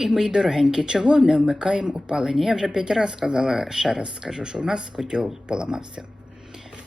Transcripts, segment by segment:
І мої дорогенькі, чого не вмикаємо опалення? Я вже п'ять разів сказала, ще раз скажу, що у нас котел поламався.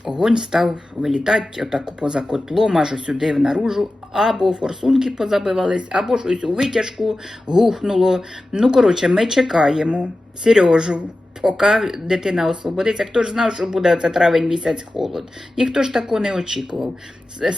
Огонь став вилітати отаку поза котлом, аж сюди в наружу, або форсунки позабивались, або щось у витяжку гухнуло. Ну, коротше, ми чекаємо Сережу, поки дитина освободиться. Хто ж знав, що буде оце травень місяць холод? Ніхто ж такого не очікував.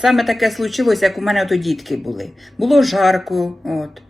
Саме таке случилося, як у мене то дітки були. Було жарко, от.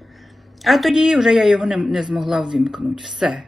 А тоді вже я його не, не змогла ввімкнути. Все.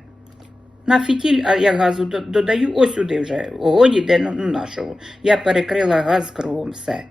На фітіль, а як газу додаю, ось сюди вже огонь іде ну, нашого. Я перекрила газ кругом, все.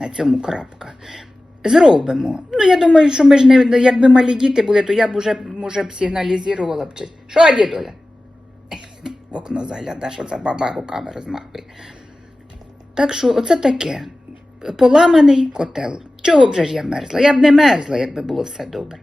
На цьому крапка. Зробимо. Ну, я думаю, що ми ж не, якби малі діти були, то я б уже, може, б сигналізувала б. Що, дідуля? В окно загляда, що це баба руками розмахує. Так що, оце таке. Поламаний котел. Чого б же ж я мерзла? Я б не мерзла, якби було все добре.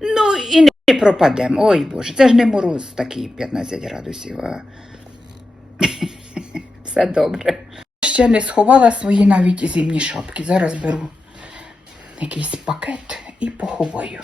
Ну і не пропадемо. Ой Боже, це ж не мороз такий 15 градусів. А... Все добре. Ще не сховала свої навіть зимні шапки. Зараз беру якийсь пакет і поховаю.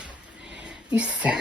І все.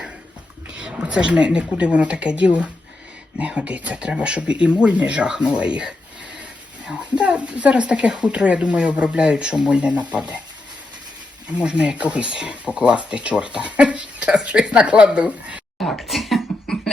Бо це ж не, нікуди воно таке діло не годиться. Треба, щоб і моль не жахнула їх. Да, зараз таке хутро, я думаю, обробляють, що моль не нападе. Можна якогось покласти чорта. Зараз щось накладу. Так, це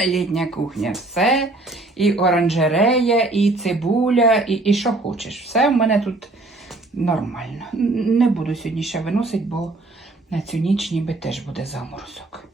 літня кухня. Все. І оранжерея, і цибуля, і, і що хочеш. Все в мене тут нормально. Не буду сьогодні ще виносити, бо на цю ніч ніби теж буде заморозок.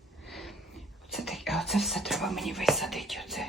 Оце, оце все треба мені висадити. Оце.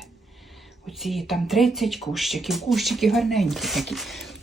Оці там 30 кущиків. Кущики гарненькі такі.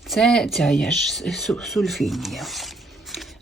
Це ця є ж су- сульфінія.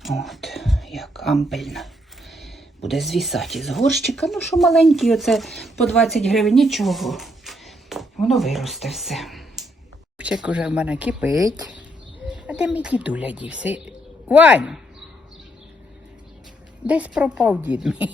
От, як ампельна. Буде звісати з горщика. Ну, що маленький, оце по 20 гривень, нічого. Воно виросте все. Чек уже в мене кипить. А де мій дідуля дівся? Вань! Десь пропав дід мій.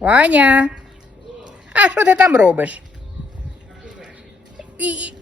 Ваня! А що ти там робиш?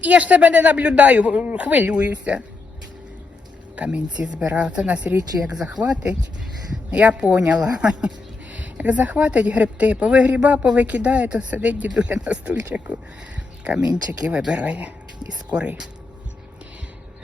Я ж тебе не наблюдаю, хвилююся. Камінці збирав. Це нас річі як захватить. Я поняла. Як захватить грибти, повигріба, повикидає, то сидить дідуля на стульчику. Камінчики вибирає із кори.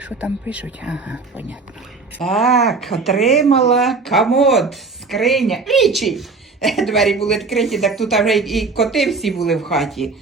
Що там пишуть? Ага, понятно. Так, отримала комод, скриня. Річі! Двері були відкриті, так тут вже і коти всі були в хаті.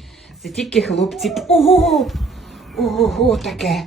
Це тільки хлопці. Ого! Ого, таке.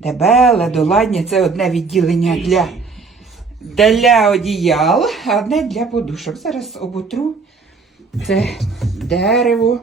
Дебеле, доладнє, це одне відділення для, для одіял, а одне для подушок. Зараз оботру. Це дерево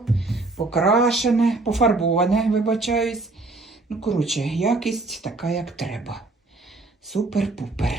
покрашене, пофарбоване, вибачаюсь. Ну, коротше, якість така, як треба. Супер-пупер.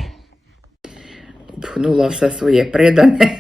Пхнула все своє придане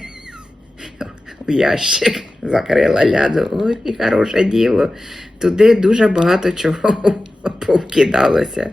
у ящик, закрила ляду. Ой, хороше діло. Туди дуже багато чого повкидалося.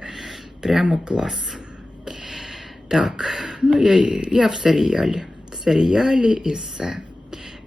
Прямо клас. Так, ну я, я в серіалі. В серіалі і все.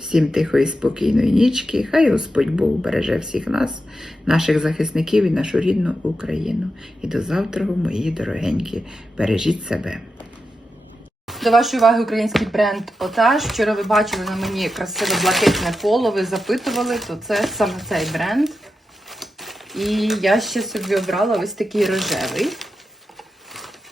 Всім тихої, спокійної нічки. Хай Господь Бог береже всіх нас, наших захисників і нашу рідну Україну. І до завтра, мої дорогенькі, бережіть себе. До вашої уваги український бренд Отаж. Вчора ви бачили на мені красиве блакитне поло, ви запитували, то це саме цей бренд. І я ще собі обрала ось такий рожевий.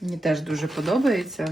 Мені теж дуже подобається.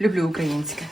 Люблю українське.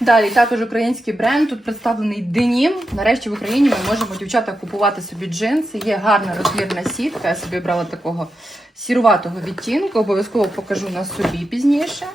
Далі також український бренд. Тут представлений денім. Нарешті в Україні ми можемо дівчата купувати собі джинси. Є гарна розмірна сітка. Я собі обрала такого сіруватого відтінку. Обов'язково покажу на собі пізніше.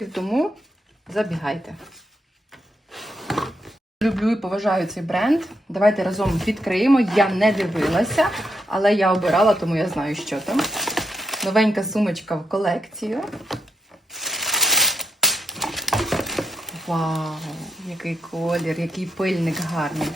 І тому забігайте. Люблю і поважаю цей бренд. Давайте разом відкриємо. Я не дивилася, але я обирала, тому я знаю, що там. Новенька сумочка в колекцію. Вау, який колір, який пильник гарний.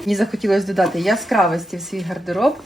Мені захотілося додати яскравості в свій гардероб.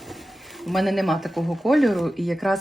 У мене нема такого кольору і якраз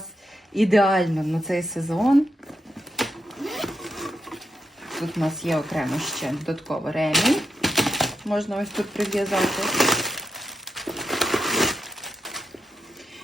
ідеально на цей сезон. Тут у нас є окремо ще додатково ремінь. Можна ось тут прив'язати.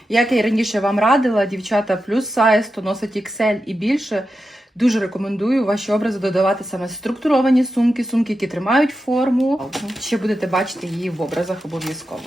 Як я і раніше вам радила, дівчата плюс сайз, то носить XL і більше. Дуже рекомендую ваші образи додавати саме структуровані сумки, сумки, які тримають форму. Ще будете бачити її в образах обов'язково.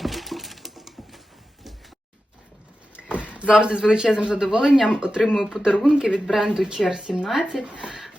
Завжди з величезним задоволенням отримую подарунки від бренду Chair 17.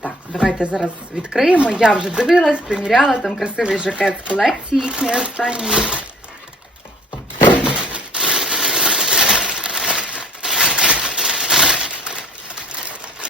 Так, давайте зараз відкриємо. Я вже дивилась, приміряла там красивий жакет з колекції їхньої останньої.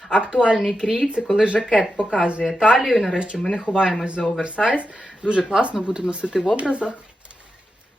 Актуальний крій це коли жакет показує талію. Нарешті ми не ховаємось за оверсайз. Дуже класно буду носити в образах.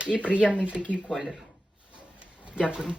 І приємний такий колір. Дякую.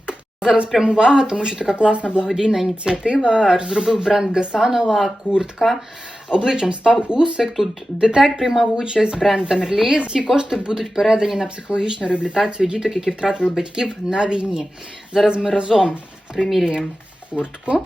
Зараз прям увага, тому що така класна благодійна ініціатива. Зробив бренд Гасанова куртка. Обличчям став усик. Тут детек приймав участь, бренд Дамерлі. Ці кошти будуть передані на психологічну реабілітацію діток, які втратили батьків на війні. Зараз ми разом приміряємо куртку.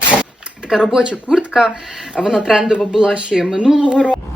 Така робоча куртка. Вона трендова була ще минулого року.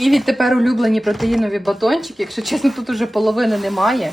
І відтепер улюблені протеїнові батончики. Якщо чесно, тут уже половини немає,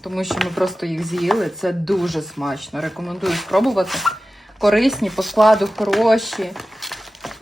тому що ми просто їх з'їли. Це дуже смачно. Рекомендую спробувати. Корисні, по складу хороші.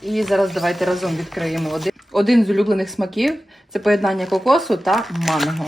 І зараз давайте разом відкриємо один. Один з улюблених смаків це поєднання кокосу та манго.